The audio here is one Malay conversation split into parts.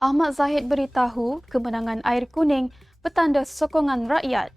Ahmad Zahid beritahu kemenangan air kuning petanda sokongan rakyat.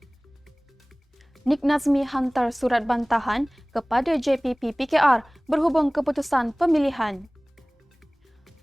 Nik Nazmi hantar surat bantahan kepada JPP PKR berhubung keputusan pemilihan.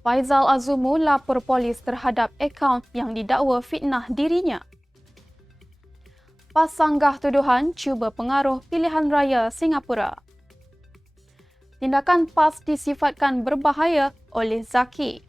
Faizal Azumu lapor polis terhadap akaun yang didakwa fitnah dirinya. Pasanggah tuduhan cuba pengaruh pilihan raya Singapura. Tindakan PAS disifatkan berbahaya oleh Zaki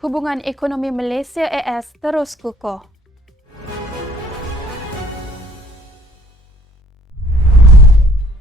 hubungan ekonomi Malaysia AS terus kukuh.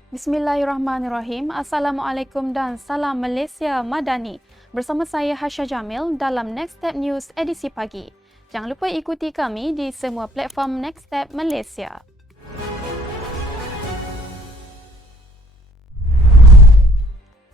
Bismillahirrahmanirrahim. Assalamualaikum dan salam Malaysia Madani. Bersama saya Hasha Jamil dalam Next Step News edisi pagi. Jangan lupa ikuti kami di semua platform Next Step Malaysia.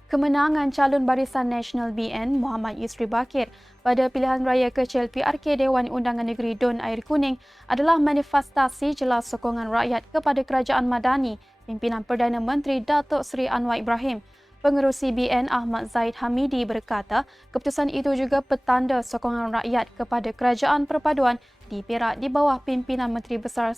Kemenangan calon Barisan Nasional BN Muhammad Yusri Bakir pada pilihan raya kecil PRK Dewan Undangan Negeri Don Air Kuning adalah manifestasi jelas sokongan rakyat kepada Kerajaan Madani pimpinan Perdana Menteri Datuk Seri Anwar Ibrahim. Pengerusi BN Ahmad Zaid Hamidi berkata, keputusan itu juga petanda sokongan rakyat kepada Kerajaan Perpaduan di Perak di bawah pimpinan Menteri Besar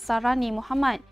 Sarani Muhammad.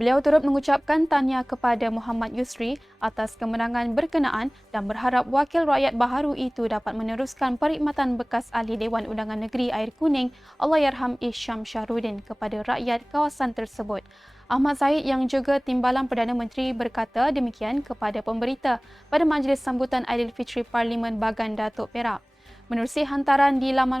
Beliau turut mengucapkan tanya kepada Muhammad Yusri atas kemenangan berkenaan dan berharap wakil rakyat baharu itu dapat meneruskan perkhidmatan bekas ahli Dewan Undangan Negeri Air Kuning Allahyarham Isham Syahrudin kepada rakyat kawasan tersebut. Ahmad Zaid yang juga Timbalan Perdana Menteri berkata demikian kepada pemberita pada majlis sambutan Aidilfitri Parlimen Bagan Datuk Perak. Menerusi hantaran di laman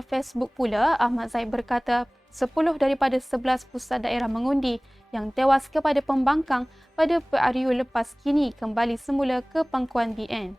Facebook pula, Ahmad Zaid berkata 10 daripada 11 pusat daerah mengundi yang tewas kepada pembangkang pada PRU lepas kini kembali semula ke pangkuan BN.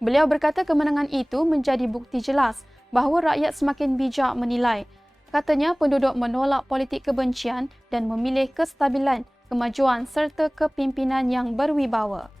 Beliau berkata kemenangan itu menjadi bukti jelas bahawa rakyat semakin bijak menilai. Katanya penduduk menolak politik kebencian dan memilih kestabilan, kemajuan serta kepimpinan yang berwibawa.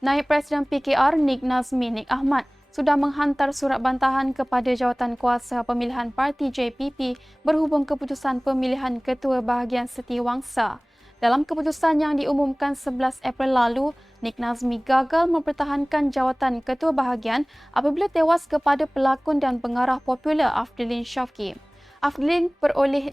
Naib Presiden PKR Nik Nazmi Nik Ahmad sudah menghantar surat bantahan kepada jawatan kuasa pemilihan parti JPP berhubung keputusan pemilihan ketua bahagian setiawangsa. Dalam keputusan yang diumumkan 11 April lalu, Nik Nazmi gagal mempertahankan jawatan ketua bahagian apabila tewas kepada pelakon dan pengarah popular Afdilin Shafki. Afdilin peroleh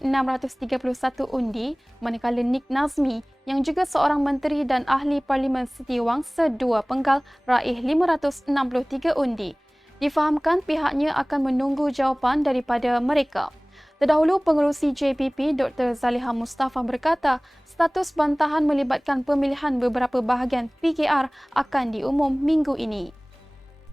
631 undi manakala Nik Nazmi yang juga seorang menteri dan ahli Parlimen Setiawangsa dua penggal raih 563 undi. Difahamkan pihaknya akan menunggu jawapan daripada mereka. Terdahulu, pengerusi JPP Dr. Zaliha Mustafa berkata status bantahan melibatkan pemilihan beberapa bahagian PKR akan diumum minggu ini.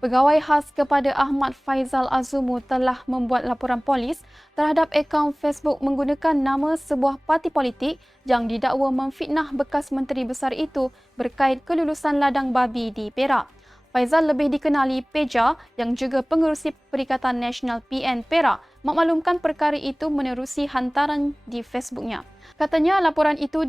Pegawai khas kepada Ahmad Faizal Azumu telah membuat laporan polis terhadap akaun Facebook menggunakan nama sebuah parti politik yang didakwa memfitnah bekas menteri besar itu berkait kelulusan ladang babi di Perak. Faizal lebih dikenali Peja yang juga pengerusi Perikatan Nasional PN Perak maklumkan perkara itu menerusi hantaran di Facebooknya. Katanya laporan itu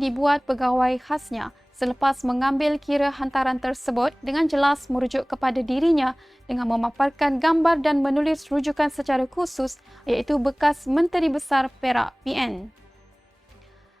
dibuat pegawai khasnya selepas mengambil kira hantaran tersebut dengan jelas merujuk kepada dirinya dengan memaparkan gambar dan menulis rujukan secara khusus iaitu bekas Menteri Besar Perak PN.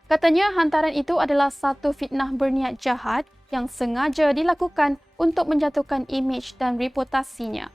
Katanya hantaran itu adalah satu fitnah berniat jahat yang sengaja dilakukan untuk menjatuhkan imej dan reputasinya.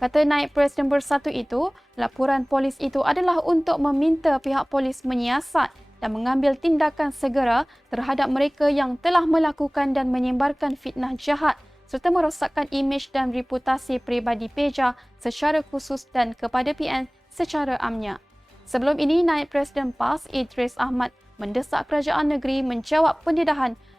Kata naik Presiden Bersatu itu, laporan polis itu adalah untuk meminta pihak polis menyiasat dan mengambil tindakan segera terhadap mereka yang telah melakukan dan menyebarkan fitnah jahat serta merosakkan imej dan reputasi peribadi Peja secara khusus dan kepada PN secara amnya. Sebelum ini, Naib Presiden PAS Idris Ahmad mendesak kerajaan negeri menjawab pendedahan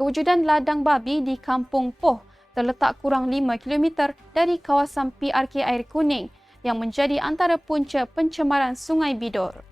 kewujudan ladang babi di Kampung Poh terletak kurang 5 km dari kawasan PRK Air Kuning yang menjadi antara punca pencemaran Sungai Bidor.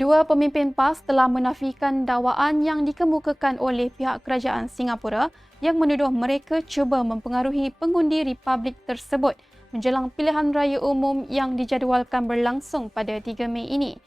Dua pemimpin PAS telah menafikan dakwaan yang dikemukakan oleh pihak kerajaan Singapura yang menuduh mereka cuba mempengaruhi pengundi republik tersebut menjelang pilihan raya umum yang dijadualkan berlangsung pada 3 Mei ini.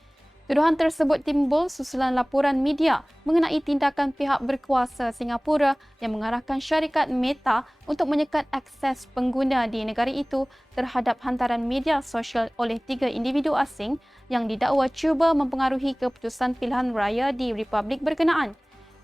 Tuduhan tersebut timbul susulan laporan media mengenai tindakan pihak berkuasa Singapura yang mengarahkan syarikat Meta untuk menyekat akses pengguna di negara itu terhadap hantaran media sosial oleh tiga individu asing yang didakwa cuba mempengaruhi keputusan pilihan raya di republik berkenaan.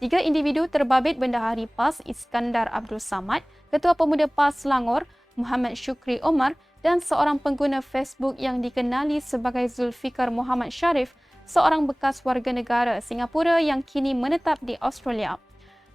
Tiga individu terbabit Bendahari PAS Iskandar Abdul Samad, Ketua Pemuda PAS Selangor Muhammad Syukri Omar dan seorang pengguna Facebook yang dikenali sebagai Zulfikar Muhammad Sharif, seorang bekas warga negara Singapura yang kini menetap di Australia.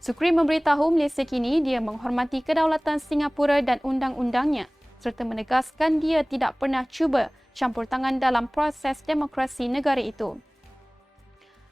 Sukri memberitahu Malaysia kini dia menghormati kedaulatan Singapura dan undang-undangnya serta menegaskan dia tidak pernah cuba campur tangan dalam proses demokrasi negara itu.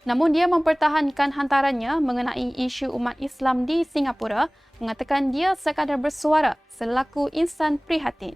Namun dia mempertahankan hantarannya mengenai isu umat Islam di Singapura, mengatakan dia sekadar bersuara selaku insan prihatin.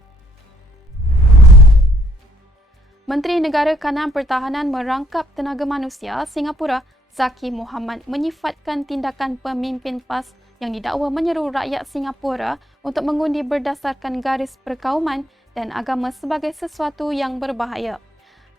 Menteri Negara Kanan Pertahanan Merangkap Tenaga Manusia Singapura, Zaki Muhammad menyifatkan tindakan pemimpin PAS yang didakwa menyeru rakyat Singapura untuk mengundi berdasarkan garis perkauman dan agama sebagai sesuatu yang berbahaya.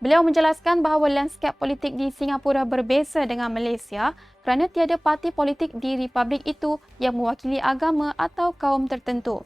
Beliau menjelaskan bahawa lanskap politik di Singapura berbeza dengan Malaysia kerana tiada parti politik di republik itu yang mewakili agama atau kaum tertentu.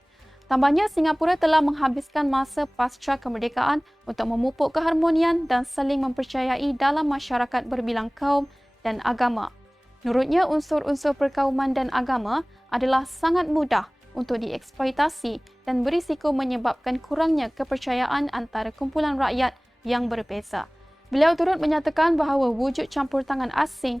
Tambahnya, Singapura telah menghabiskan masa pasca kemerdekaan untuk memupuk keharmonian dan saling mempercayai dalam masyarakat berbilang kaum dan agama. Menurutnya, unsur-unsur perkauman dan agama adalah sangat mudah untuk dieksploitasi dan berisiko menyebabkan kurangnya kepercayaan antara kumpulan rakyat yang berbeza. Beliau turut menyatakan bahawa wujud campur tangan asing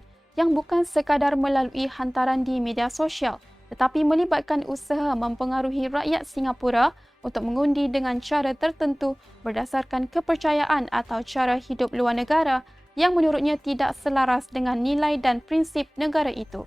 yang bukan sekadar melalui hantaran di media sosial tetapi melibatkan usaha mempengaruhi rakyat Singapura untuk mengundi dengan cara tertentu berdasarkan kepercayaan atau cara hidup luar negara yang menurutnya tidak selaras dengan nilai dan prinsip negara itu.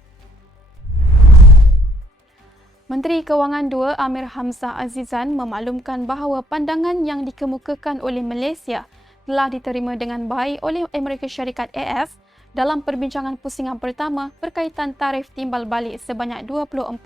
Menteri Kewangan II Amir Hamzah Azizan memaklumkan bahawa pandangan yang dikemukakan oleh Malaysia telah diterima dengan baik oleh Amerika Syarikat AS dalam perbincangan pusingan pertama berkaitan tarif timbal balik sebanyak 24%.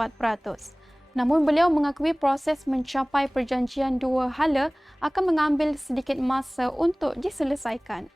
Namun beliau mengakui proses mencapai perjanjian dua hala akan mengambil sedikit masa untuk diselesaikan.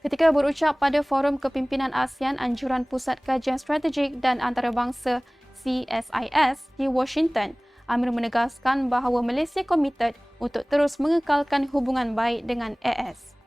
Ketika berucap pada Forum Kepimpinan ASEAN Anjuran Pusat Kajian Strategik dan Antarabangsa CSIS di Washington, Amir menegaskan bahawa Malaysia komited untuk terus mengekalkan hubungan baik dengan AS.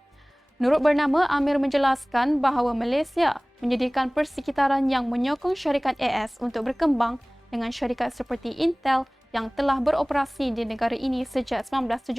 Nurut bernama, Amir menjelaskan bahawa Malaysia menyediakan persekitaran yang menyokong syarikat AS untuk berkembang dengan syarikat seperti Intel yang telah beroperasi di negara ini sejak 1971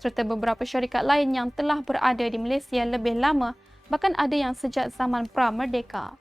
serta beberapa syarikat lain yang telah berada di Malaysia lebih lama bahkan ada yang sejak zaman pra-merdeka.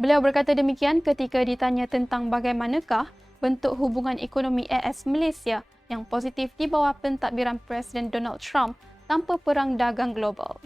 Beliau berkata demikian ketika ditanya tentang bagaimanakah bentuk hubungan ekonomi AS Malaysia yang positif di bawah pentadbiran Presiden Donald Trump tanpa perang dagang global.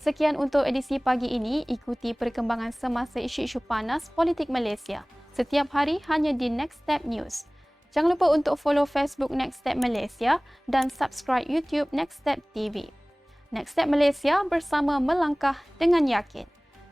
Sekian untuk edisi pagi ini, ikuti perkembangan semasa isu-isu panas politik Malaysia setiap hari hanya di Next Step News. Jangan lupa untuk follow Facebook Next Step Malaysia dan subscribe YouTube Next Step TV. Next Step Malaysia bersama melangkah dengan yakin.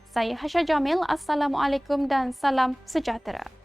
Saya Hasha Jamil, Assalamualaikum dan salam sejahtera.